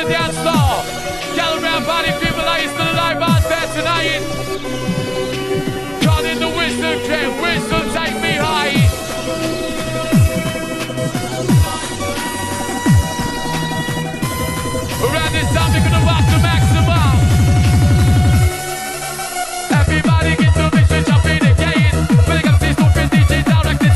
candidatos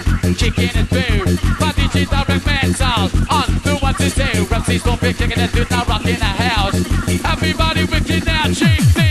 Chicken and food, But digital rap metal, on to what to don't is stomping, and it through, rock in the house. Everybody wicked now, chicken.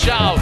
tchau.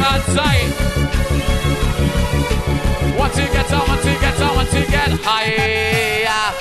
and say Once you get oh, on, once you get oh, on, once you get higher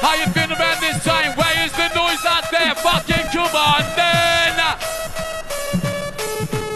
How you feeling about this time? Where is the noise out there? Fucking come on then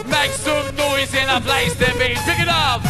Make some noise in a place to be Pick it up